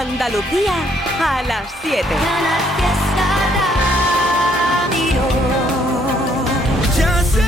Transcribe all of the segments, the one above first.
Andalucía a las 7.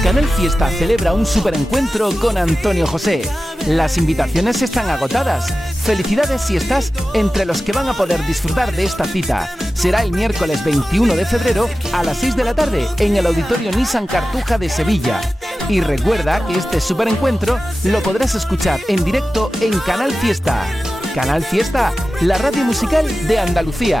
Canal Fiesta celebra un superencuentro con Antonio José. Las invitaciones están agotadas. Felicidades si estás entre los que van a poder disfrutar de esta cita. Será el miércoles 21 de febrero a las 6 de la tarde en el Auditorio Nissan Cartuja de Sevilla. Y recuerda que este superencuentro lo podrás escuchar en directo en Canal Fiesta. Canal Fiesta, la radio musical de Andalucía.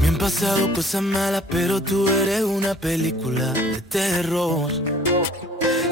Me han pasado cosas malas, pero tú eres una película de terror.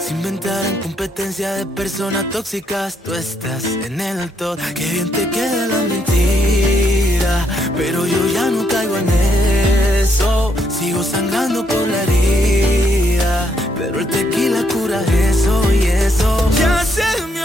Si inventaran competencia de personas tóxicas, tú estás en el top. Qué bien te queda la mentira, pero yo ya no caigo en eso. Sigo sangrando por la herida, pero el tequila cura eso y eso. Ya se me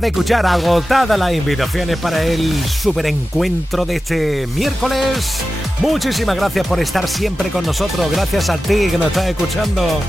de escuchar, agotadas las invitaciones para el superencuentro de este miércoles. Muchísimas gracias por estar siempre con nosotros. Gracias a ti que nos estás escuchando.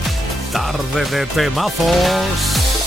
Tarde de temazos.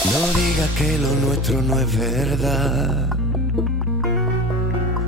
No digas que lo nuestro no es verdad,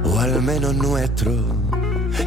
o al menos nuestro.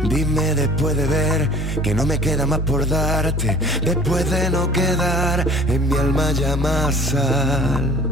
Dime después de ver que no me queda más por darte, después de no quedar en mi alma ya más sal.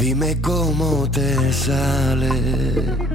Dime cómo te sale.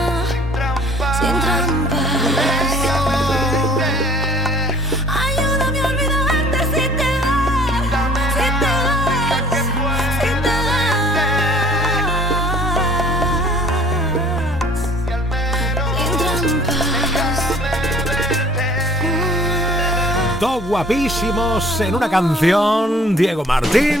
En una canción. Diego Martín,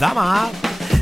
Dama.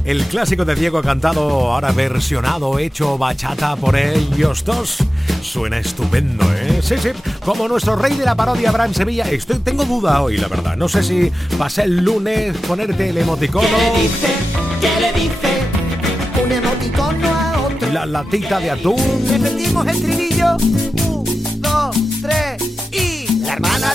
El clásico de Diego cantado, ahora versionado, hecho bachata por ellos dos. Suena estupendo, ¿eh? Sí, sí, como nuestro rey de la parodia, Abraham Sevilla. Estoy, tengo duda hoy, la verdad. No sé si pasé el lunes ponerte el emoticono. ¿Qué le dice? ¿Qué le dice? Un emoticono a otro. La latita de atún. Repetimos el trinillo. Un, dos, tres y... La hermana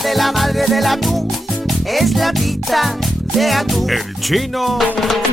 de la madre del atún es la tita de atún. El chino.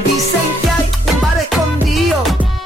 Dicen que hay un bar escondido,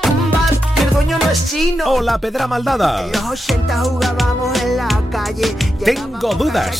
un bar que el dueño no es chino. O la pedra maldada. En los 80 jugábamos en la calle. Tengo dudas.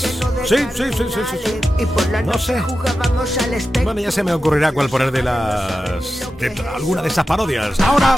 Sí, sí, sí, sí, sí. Y por la No noche sé. jugábamos al espectro. Bueno, ya se me ocurrirá cuál poner de las... de alguna de esas parodias. Ahora...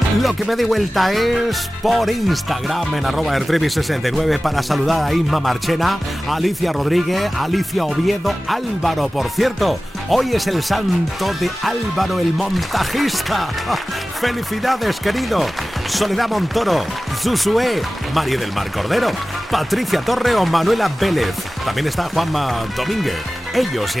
Lo que me di vuelta es por Instagram en arroba airtribi69 para saludar a Isma Marchena, Alicia Rodríguez, Alicia Oviedo, Álvaro. Por cierto, hoy es el santo de Álvaro el montajista. Felicidades, querido. Soledad Montoro, Zusue, María del Mar Cordero, Patricia Torre o Manuela Vélez. También está Juanma Domínguez. Ellos y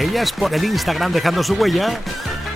ellas por el Instagram dejando su huella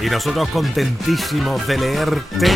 y nosotros contentísimos de leerte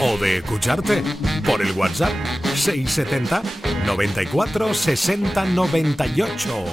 o de escucharte por el WhatsApp 670 94 60 98.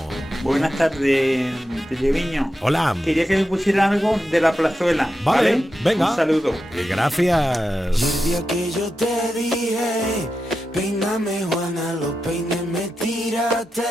Buenas tardes, Televiño. Hola. Quería que me pusiera algo de la plazuela. Vale, Vale, venga. Un saludo. Y gracias. El día que yo te dije, peíname Juana, los peines me tiraste.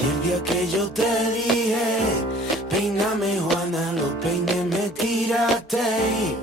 Y el día que yo te dije, peíname Juana, los peines me tiraste.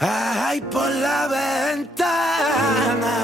Ay, por la ventana.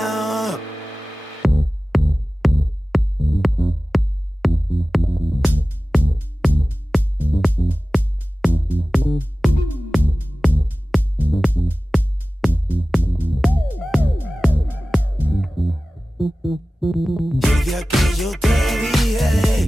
Día que yo te dije,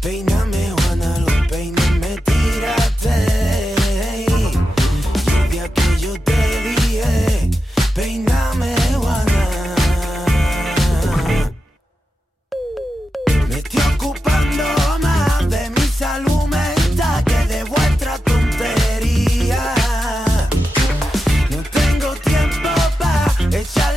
peíname Juana,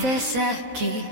estés aquí.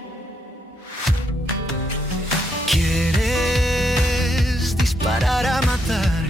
Quieres disparar a matar.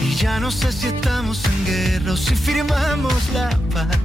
Y ya no sé si estamos en guerra o si firmamos la paz.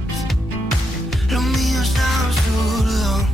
Lo mío es tan absurdo.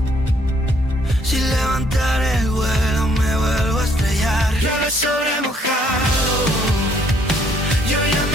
Si levantar el vuelo me vuelvo a estrellar. Llueve sobre mojado. Yo ya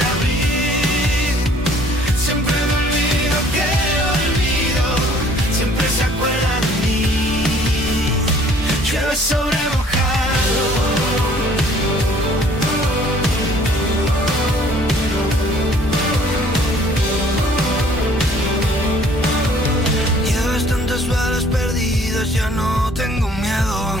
ya no tengo miedo.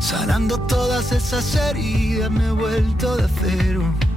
Sanando todas esas heridas, me he vuelto de cero.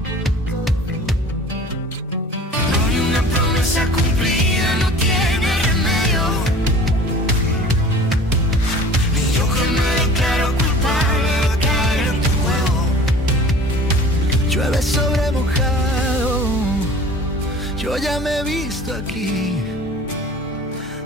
Yo ya me he visto aquí,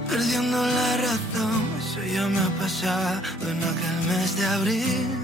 perdiendo la razón. Eso ya me ha pasado en aquel mes de abril.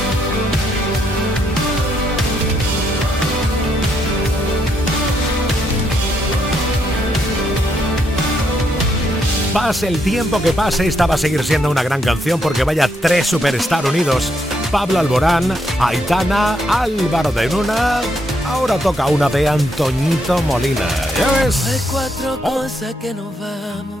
Pase el tiempo que pase, esta va a seguir siendo una gran canción porque vaya tres superstar unidos. Pablo Alborán, Aitana, Álvaro de Luna. Ahora toca una de Antoñito Molina. ¿Ya Hay ves? cuatro Oh. cosas que nos vamos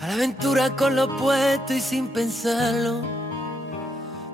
a la aventura con lo puesto y sin pensarlo,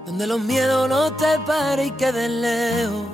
donde los miedos no te paren y queden lejos,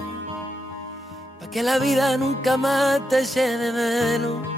para que la vida nunca más te de menos,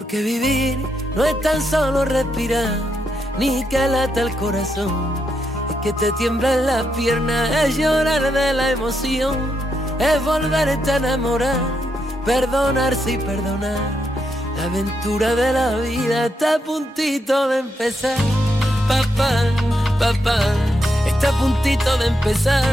porque vivir no es tan solo respirar, ni que lata el corazón, es que te tiemblan las piernas, es llorar de la emoción, es volverte a enamorar, perdonarse y perdonar. La aventura de la vida está a puntito de empezar. Papá, papá, está a puntito de empezar.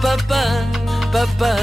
Papá, papá.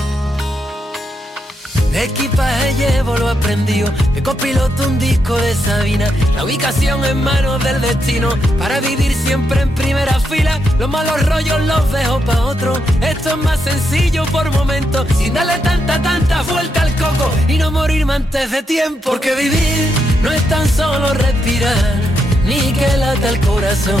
De equipaje llevo lo aprendido, de copiloto un disco de Sabina, la ubicación en manos del destino, para vivir siempre en primera fila, los malos rollos los dejo pa' otro, esto es más sencillo por momentos, sin darle tanta, tanta vuelta al coco. Y no morirme antes de tiempo, porque vivir no es tan solo respirar, ni que lata el corazón,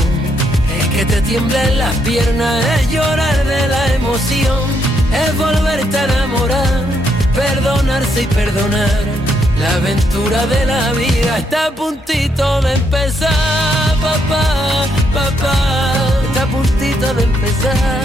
es que te tiemblen las piernas, es llorar de la emoción, es volverte a enamorar perdonarse y perdonar. La aventura de la vida está a puntito de empezar, papá, papá, está a puntito de empezar.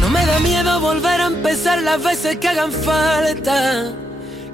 No me da miedo volver a empezar las veces que hagan falta.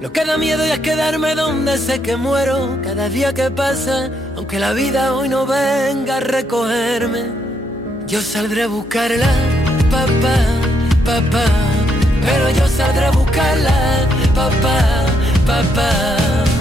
Lo que da miedo ya es quedarme donde sé que muero cada día que pasa, aunque la vida hoy no venga a recogerme. Yo saldré a buscarla, papá papá, pero yo saldré a buscarla, papá, papá.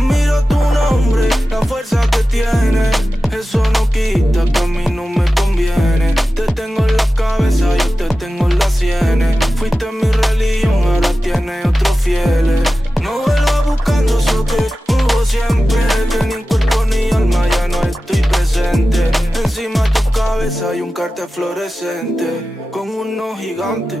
hay un cartel fluorescente con uno gigante.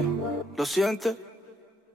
¿Lo sientes?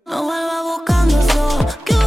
No vuelva buscando eso.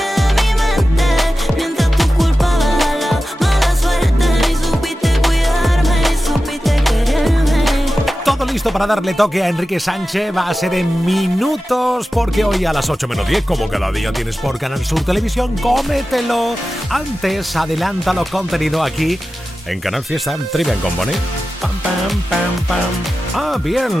Para darle toque a Enrique Sánchez. Va a ser en minutos porque hoy a las 8 menos 10, como cada día tienes por Canal Sur Televisión, cómetelo. Antes, adelanta los contenidos aquí en Canal Fiesta Trivian Company. Pam, pam, pam, pam. Ah, bien.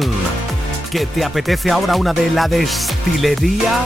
¿Que te apetece ahora una de la destilería?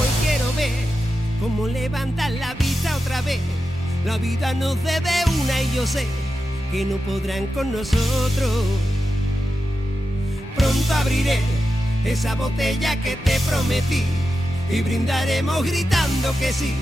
Hoy quiero ver cómo levantar la vista otra vez. La vida nos debe una y yo sé que no podrán con nosotros. Pronto abriré esa botella que te prometí y brindaremos gritando que sí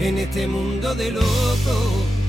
en este mundo de locos.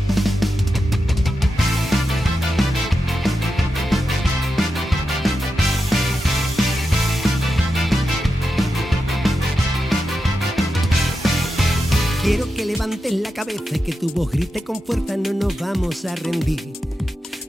Quiero que levantes la cabeza y que tu voz grite con fuerza, no nos vamos a rendir.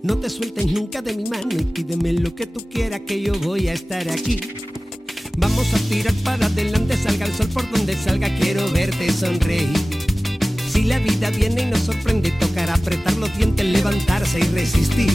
No te sueltes nunca de mi mano y pídeme lo que tú quieras que yo voy a estar aquí. Vamos a tirar para adelante, salga el sol por donde salga, quiero verte sonreír. Si la vida viene y nos sorprende, tocará apretar los dientes, levantarse y resistir.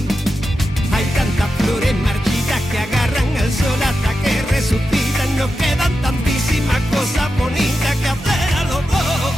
Hay tantas flores marchitas que agarran al sol hasta que resucitan. Nos quedan tantísimas cosas bonitas que hacer a los dos.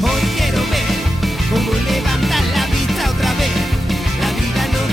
Hoy quiero ver cómo levantar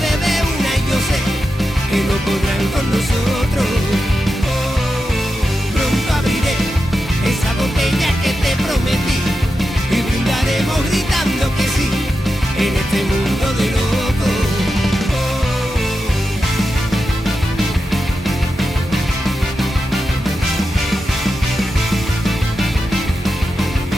debe una y yo sé que no podrán con nosotros. Oh, pronto abriré esa botella que te prometí y brindaremos gritando que sí en este mundo de locos.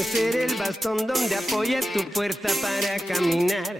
Ser el bastón donde apoya tu fuerza para caminar.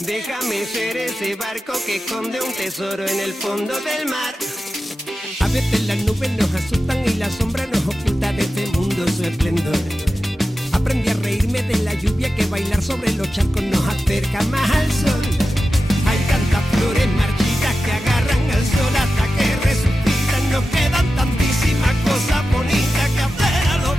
Déjame ser ese barco que esconde un tesoro en el fondo del mar. A veces las nubes nos asustan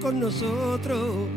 con nosotros.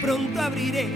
Pronto abriré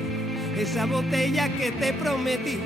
esa botella que te prometí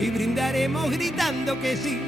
y brindaremos gritando que sí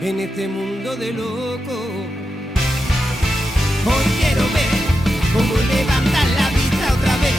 en este mundo de locos. Hoy quiero ver cómo levantar la vista otra vez.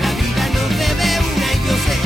La vida nos debe una y yo sé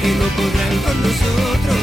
que no podrán con nosotros.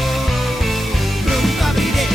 Oh, pronto abriré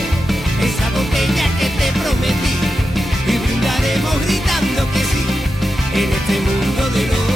esa botella que gritando que sí en este mundo de locos.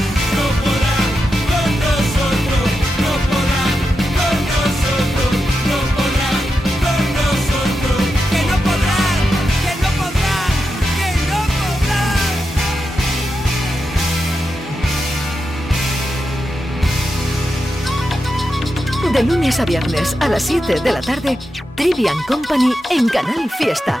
De lunes a viernes a las 7 de la tarde, Trivian Company en Canal Fiesta.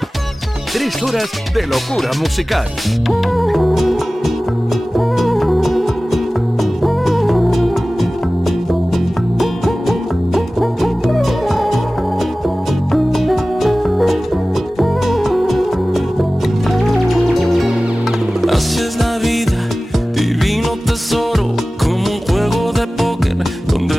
Tres horas de locura musical. Así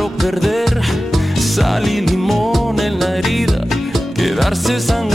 o perder, sal y limón en la herida, quedarse sangrando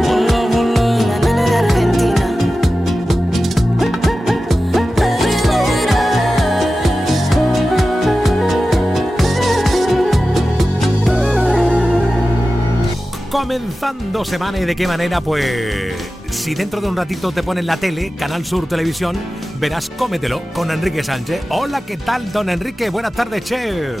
semana y de qué manera, pues si dentro de un ratito te ponen la tele, Canal Sur Televisión, verás Cómetelo con Enrique Sánchez. Hola, ¿qué tal, don Enrique? Buenas tardes, chef.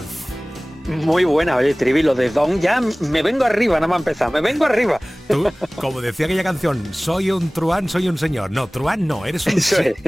Muy buena, oye, Trivi, lo de Don, ya me vengo arriba, nada más empezar, me vengo arriba. Tú, como decía aquella canción, soy un truán, soy un señor. No, truán no, eres un,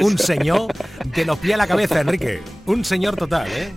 un señor de los pies a la cabeza, Enrique. Un señor total, ¿eh?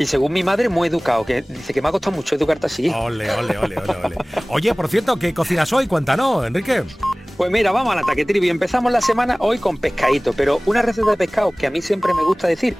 Y según mi madre, muy educado, que dice que me ha costado mucho educarte así. Ole, ole, ole, ole, ole. Oye, por cierto, ¿qué cocinas hoy? Cuéntanos, Enrique. Pues mira, vamos al ataque, Trivi. Empezamos la semana hoy con pescadito, pero una receta de pescado que a mí siempre me gusta decir,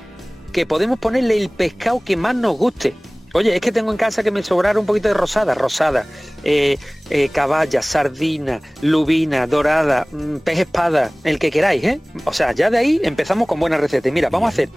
que podemos ponerle el pescado que más nos guste. Oye, es que tengo en casa que me sobraron un poquito de rosada, rosada, eh, eh, caballa, sardina, lubina, dorada, mm, pez espada, el que queráis, ¿eh? O sea, ya de ahí empezamos con buenas recetas. Mira, vamos a hacer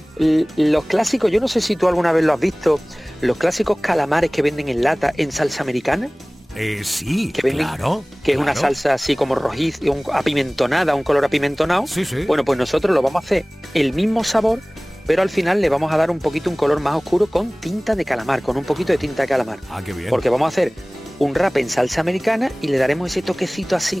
los clásicos, yo no sé si tú alguna vez lo has visto, los clásicos calamares que venden en lata en salsa americana. Eh, sí, que claro. Que es una salsa así como rojiza, apimentonada, un color apimentonado. Sí, sí. Bueno, pues nosotros lo vamos a hacer el mismo sabor, pero al final le vamos a dar un poquito un color más oscuro con tinta de calamar, con un poquito de tinta de calamar. Ah, qué bien. Porque vamos a hacer un rap en salsa americana y le daremos ese toquecito así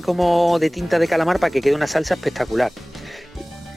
como de tinta de calamar para que quede una salsa espectacular.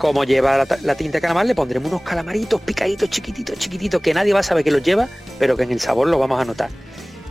Como lleva la, tinta de calamar, le pondremos unos calamaritos picaditos, chiquititos, chiquititos, que nadie va a saber que los lleva, pero que en el sabor lo vamos a notar.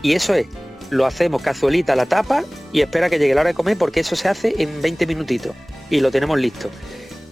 Y eso es, lo hacemos cazuelita la tapa y espera que llegue la hora de comer porque eso se hace en 20 minutitos y lo tenemos listo.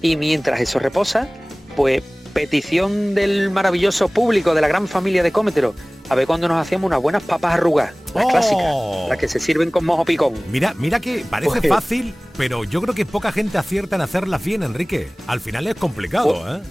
Y mientras eso reposa, pues petición del maravilloso público de la gran familia de Cómetero. A ver cuando nos hacíamos unas buenas papas arrugadas, las Oh. clásicas, las que se sirven con mojo picón. Mira, mira que parece Pues- fácil, pero yo creo que poca gente acierta en hacerlas bien, Enrique. Al final es complicado, ¿eh?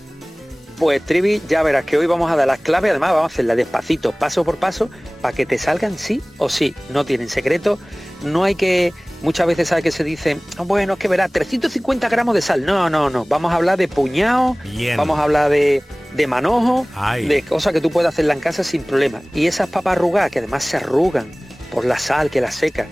Pues Trivi, ya verás que hoy vamos a dar las claves, además vamos a hacerlas despacito, paso por paso, para que te salgan sí o sí. No tienen secreto, no hay que, muchas veces sabe que se dice, "Ah, bueno, es que verás, 350 gramos de sal. No, no, no, vamos a hablar de puñado, Bien. vamos a hablar de, de manojo, Ay. de cosas que tú puedes hacerla en casa sin problema. Y esas papas arrugadas, que además se arrugan por la sal que la seca,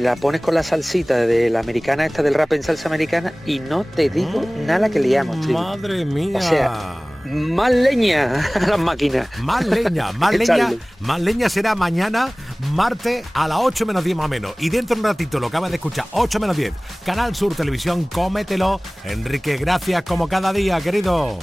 la pones con la salsita de la americana esta del rap en salsa americana y no te digo nada que liamos. Madre mía. O sea, más leña a las máquinas. Más leña, más leña, más leña será mañana, martes a las 8 menos 10 más o menos. Y dentro de un ratito lo acabas de escuchar, 8 menos 10. Canal Sur Televisión, cómetelo. Enrique, gracias como cada día, querido.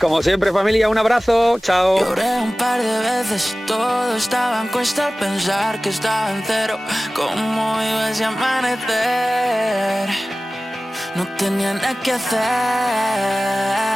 Como siempre, familia, un abrazo. Chao. Lloré un par de veces, todo estaba en cuesta al pensar que estaba en cero. ¿Cómo iba ese amanecer? No tenía nada que hacer.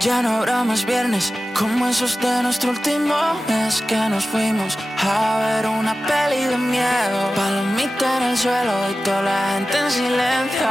Ya no habrá más viernes como esos de nuestro último mes que nos fuimos a ver una peli de miedo. Palomita en el suelo y toda la gente en silencio.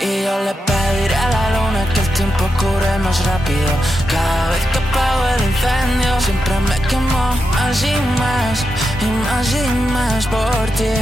Y yo le pediré a la luna que el tiempo cure más rápido. Cada vez que apago el incendio, siempre me quemo más y más, y más y más por ti,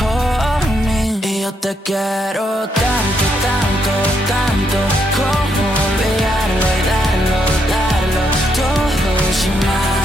por mí. Yo te quiero tanto, tanto, tanto, como olvidarlo y darlo, darlo, todo sin más.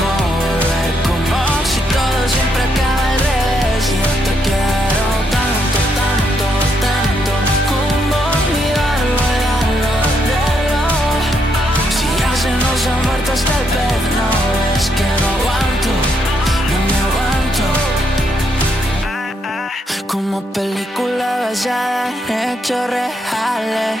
Como película basada en hechos reales.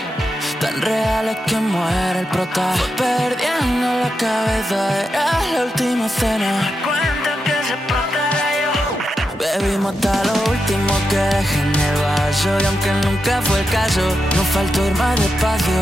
Tan reales que muere el prota Perdiendo la cabeza. Era la última cena. Cuenta que se yo Bebimos hasta lo último que dejé en el vaso. Y aunque nunca fue el caso Nos faltó ir más despacio.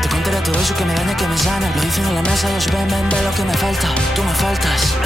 Te contaré todo eso que me daña, que me sana. Lo dicen en la mesa, los ven, ven, ve lo que me falta. Tú me faltas.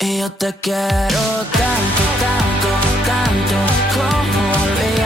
Y yo te quiero tanto, tanto, tanto Como olvidarlo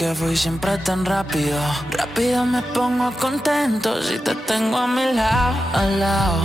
que voy siempre tan rápido. Rápido me pongo contento si te tengo a mi lado, al lado.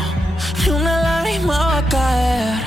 Ni una lágrima va a caer,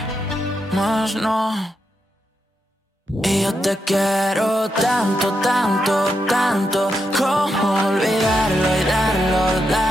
más no. Y yo te quiero tanto, tanto, tanto, como olvidarlo y darlo, darlo.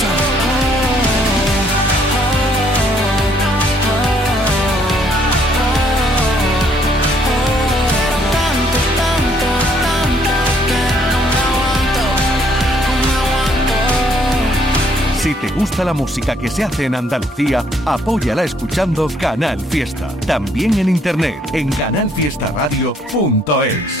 te gusta la música que se hace en Andalucía, apóyala escuchando Canal Fiesta. También en internet en canalfiestaradio.es.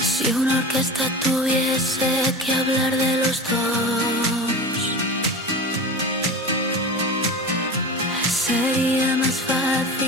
Si una orquesta tuviese que hablar de los dos Sería més fácil.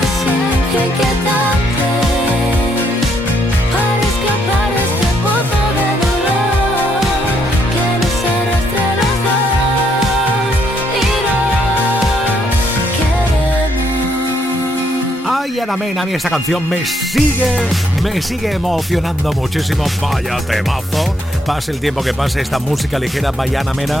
a mí esta canción me sigue, me sigue emocionando muchísimo. Vaya temazo. Pase el tiempo que pase, esta música ligera Bayana Mena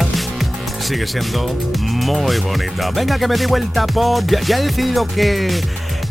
sigue siendo muy bonita. Venga, que me di vuelta por. Ya, he decidido que.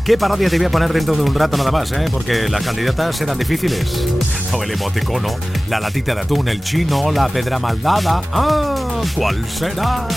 ¿Qué parodia te voy a poner dentro de un rato nada más? Eh? Porque las candidatas eran difíciles. O el emoticono, la latita de atún, el chino, la pedra maldada. ¡Ah! ¿Cuál será?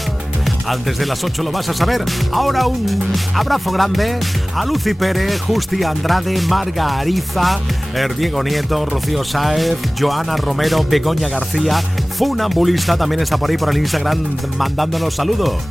Antes de las 8 lo vas a saber. Ahora un abrazo grande a Lucy Pérez, Justi Andrade, Marga Ariza, Er Diego Nieto, Rocío Sáez, Joana Romero, Begoña García, Funambulista también está por ahí por el Instagram mandándonos saludos.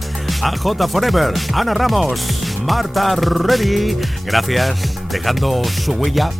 A J Forever, Ana Ramos, Marta Reddy. Gracias, dejando su huella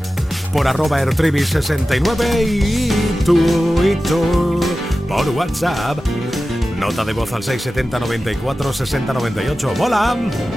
por arroba ertribi69 y tu y tu por WhatsApp. Nota de voz al 670 94 60 98. ¡Hola!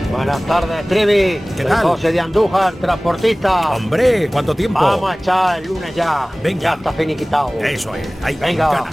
Buenas tardes, Trivi. ¿Qué Soy tal? José de Andújar, transportista. Hombre, ¿cuánto tiempo? Vamos a echar el lunes ya. Venga. Ya está finiquitado. Eso es. Ahí, Venga.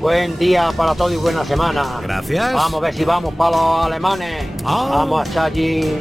Buen día para todos y buena semana. Gracias. Vamos a ver si vamos para los alemanes. Ah. Vamos a echar allí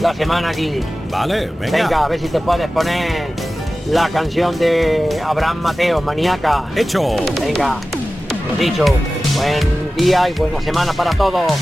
la semana allí. Vale, venga. a ver si te puedes poner la canción de Abraham Mateo, Maníaca. Hecho. Venga, lo dicho. Buen día y buena semana para todos.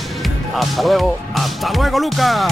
Hasta luego. Hasta luego, Luca.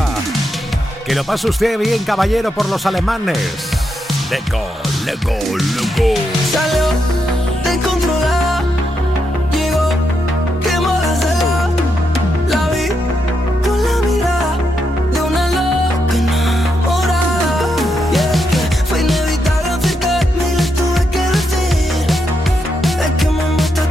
Que lo pase usted bien, caballero, por los alemanes. Leco, leco, leco.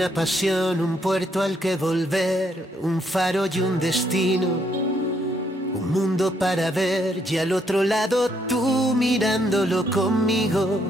Una pasión, un puerto al que volver, un faro y un destino, un mundo para ver y al otro lado tú mirándolo conmigo.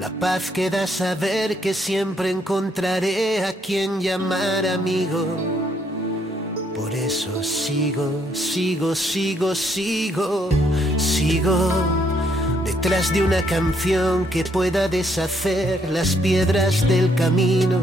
La paz que da saber que siempre encontraré a quien llamar amigo. Por eso sigo, sigo, sigo, sigo, sigo detrás de una canción que pueda deshacer las piedras del camino,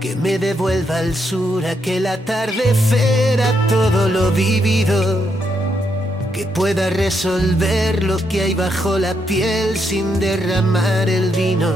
que me devuelva al sur aquel atardecer a todo lo vivido, que pueda resolver lo que hay bajo la piel sin derramar el vino.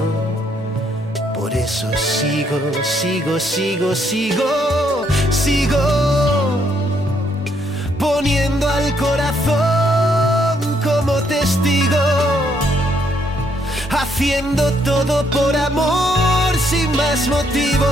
Por eso sigo, sigo, sigo, sigo, sigo poniendo al corazón haciendo todo por amor sin más motivo.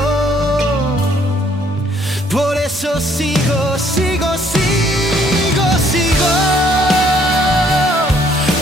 Por eso sigo, sigo, sigo, sigo.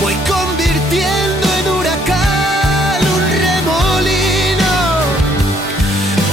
Voy convirtiendo en huracán un remolino,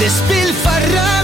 despilfarrándome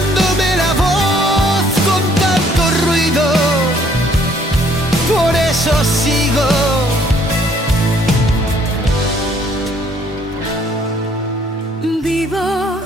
Vivo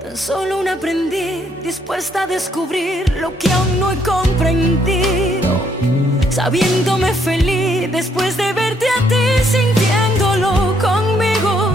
tan solo un aprendiz dispuesta a descubrir lo que aún no he comprendido. Sabiéndome feliz después de verte a ti, sintiéndolo conmigo.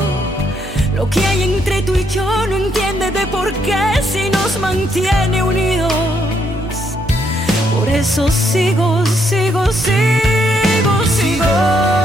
Lo que hay entre tú y yo no entiende de por qué si nos mantiene unidos. Por eso sigo, sigo, sigo, sigo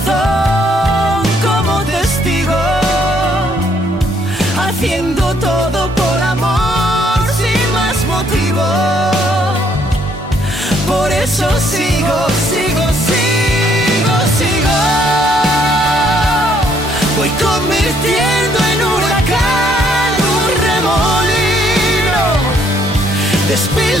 spill,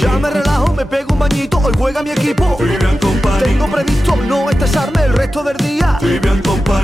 Ya me relajo, me pego un bañito, hoy juega mi equipo. Tengo previsto no estresarme el resto del día.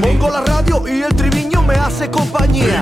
Pongo la radio y el triviño me hace compañía.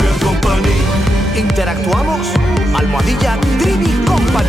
Interactuamos, almohadilla Trivi Company.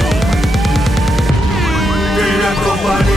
Trivian Company.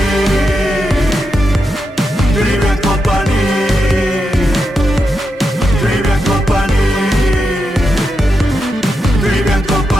Trivian Company. Trivian Company. Company.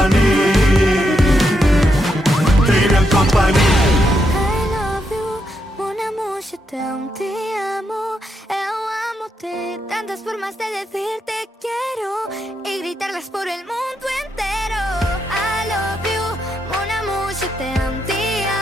Te amo, eu amo-te. Tantas formas de decir te quiero y gritarlas por el mundo entero. I love you, mon amour, je te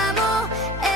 amo,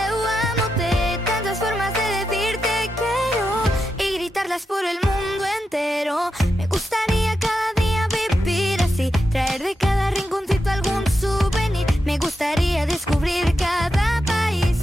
eu amo-te. Tantas formas de decir te quiero y gritarlas por el mundo entero. Me gustaría cada día vivir así, traer de cada rinconcito algún souvenir. Me gustaría descubrir cada país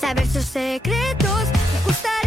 saber sus secretos. Me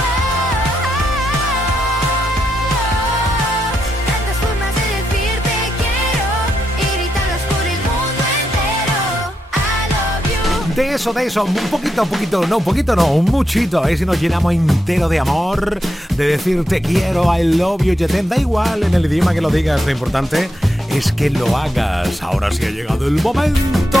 eso, de eso, un poquito, un poquito, no, un poquito no, un muchito, ver si nos llenamos entero de amor, de decir te quiero, I love you, te da igual en el idioma que lo digas, lo importante es que lo hagas. Ahora sí ha llegado el momento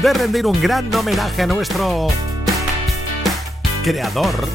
de rendir un gran homenaje a nuestro creador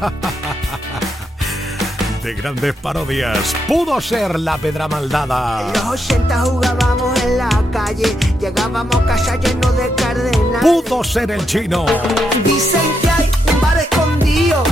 de grandes parodias. Pudo ser la pedra maldada. En los 80 jugábamos en la calle, llegábamos a casa lleno de cardenales. Pudo ser el chino. Dicen que hay un bar escondido,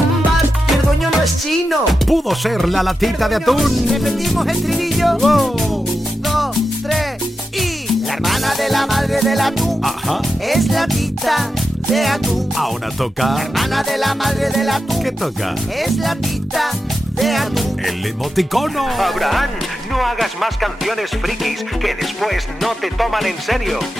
un bar que el dueño no es chino. Pudo ser la latita de atún. Repetimos el trinillo. Un, dos, tres y la hermana de la madre del atún Ajá. es la tita de atún. Ahora toca. Hermana de la madre del atún ¿Qué toca? es la tita. El emoticono. Abraham, no hagas más canciones frikis que después no te toman en serio.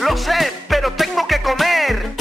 Lo sé, pero tengo que comer.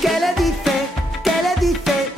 ¿Qué le dice? ¿Qué le dice?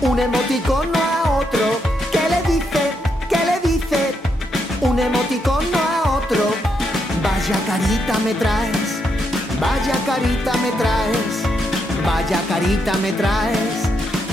Un emoticono a otro. ¿Qué le dice? ¿Qué le dice? Un emoticono a otro. Vaya carita me traes. Vaya carita me traes. Vaya carita me traes.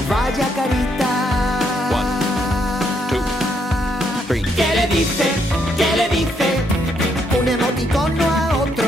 Vaya carita. ¿Qué le dice? ¿Qué le dice? Un emoticono a otro.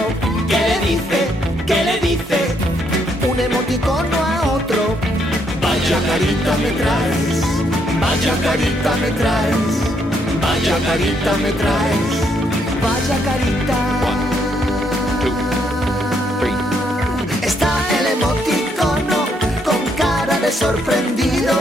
¿Qué le dice? ¿Qué le dice? Un emoticono a otro. Vaya carita me traes. Vaya carita me traes. Vaya carita me traes. Vaya carita. Está el emoticono con cara de sorprendido.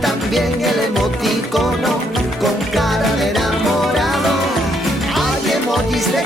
También el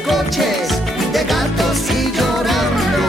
coches, de gatos y llorando.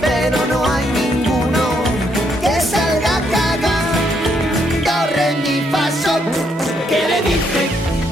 Pero no hay ninguno que salga cagando. Re, mi, fa, sol. ¿Qué le dice?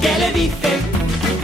¿Qué le dice?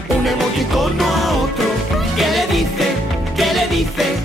Un emoticono a otro. ¿Qué le dice? ¿Qué le dice?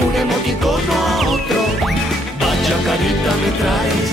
Un emoticono a otro. Vaya carita me traes.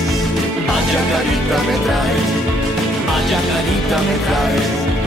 Vaya carita me traes. Vaya carita me traes.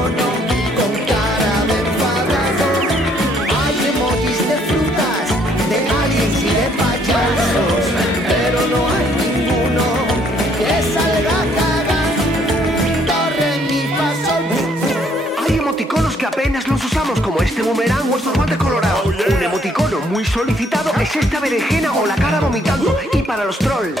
muy solicitado es esta berenjena o la cara vomitando. Y para los trolls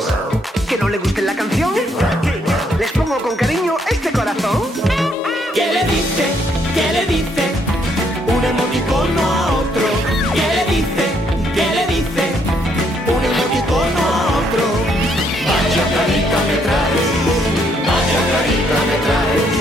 que no le guste la canción, les pongo con cariño este corazón. ¿Qué le dice? ¿Qué le dice? Un emoticono a otro. ¿Qué le dice? ¿Qué le dice? Un emoticono a otro. Vaya carita me traes, vaya carita me traes,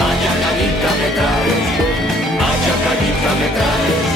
vaya carita me traes, vaya carita me traes.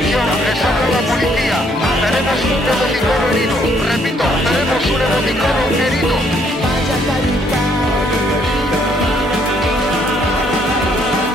Atención, le la policía. Tenemos un emoticono herido. Repito, tenemos un emoticono herido. Vaya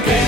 ¿Qué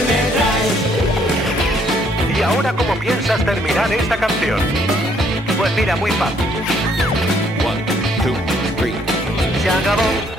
me? Y ahora, ¿cómo piensas terminar esta canción? Pues mira, muy fácil. One, two, three. Se acabó.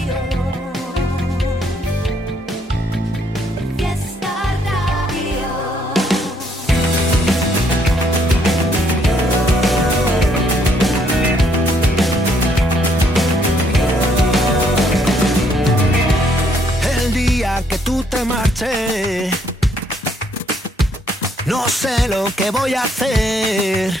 Que voy a hacer.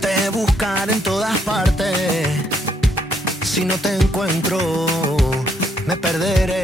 Te buscaré en todas partes. Si no te encuentro, me perderé.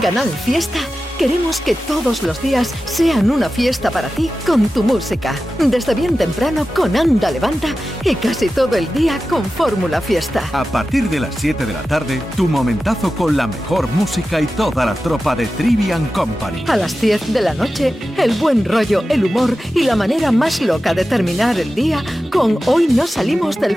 Canal Fiesta queremos que todos los días sean una fiesta para ti con tu música. Desde bien temprano con Anda Levanta y casi todo el día con Fórmula Fiesta. A partir de las 7 de la tarde, tu momentazo con la mejor música y toda la tropa de Trivian Company. A las 10 de la noche, el buen rollo, el humor y la manera más loca de terminar el día con Hoy no salimos del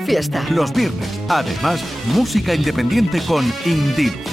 fiesta. Los viernes, además, música independiente con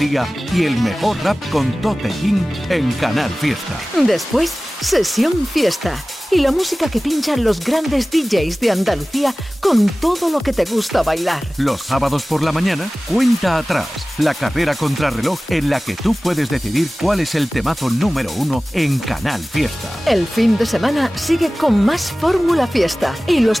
Lucía y el mejor rap con Tote King en Canal Fiesta. Después, sesión fiesta. Y la música que pinchan los grandes DJs de Andalucía con todo lo que te gusta bailar. Los sábados por la mañana, cuenta atrás, la carrera contrarreloj en la que tú puedes decidir cuál es el temazo número uno en Canal Fiesta. El fin de semana sigue con más Fórmula Fiesta. Y los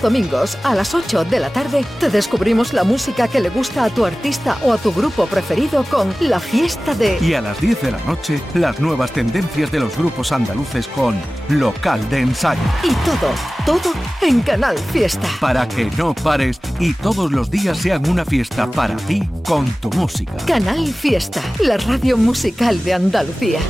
domingos a las 8 de la tarde te descubrimos la música que le gusta a tu artista o a tu grupo preferido con La Fiesta de... Y a las 10 de la noche, las nuevas tendencias de los grupos andaluces con Local de Ensayo. Y todo, todo en Canal Fiesta. Para que no pares y todos los días sean una fiesta para ti con tu música. Canal Fiesta, la radio musical de Andalucía.